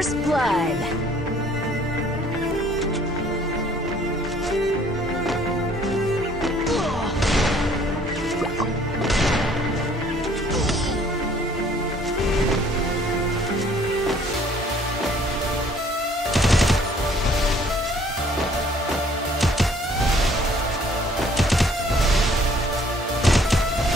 First Blood.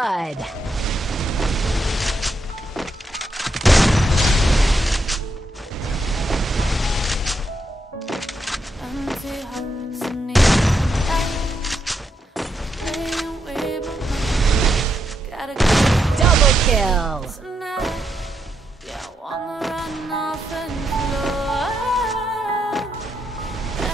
Blood.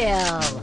Kill.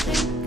Overthinking. Oh,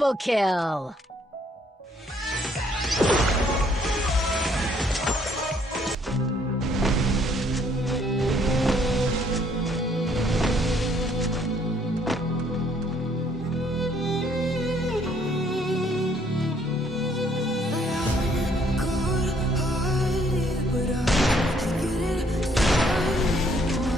Double kill.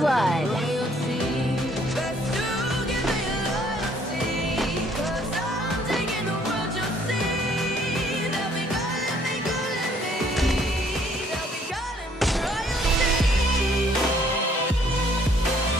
Royalty.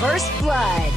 First blood.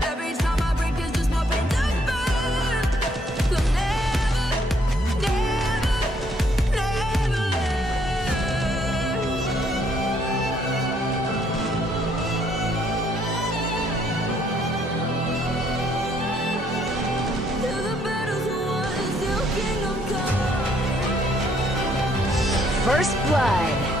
First Blood.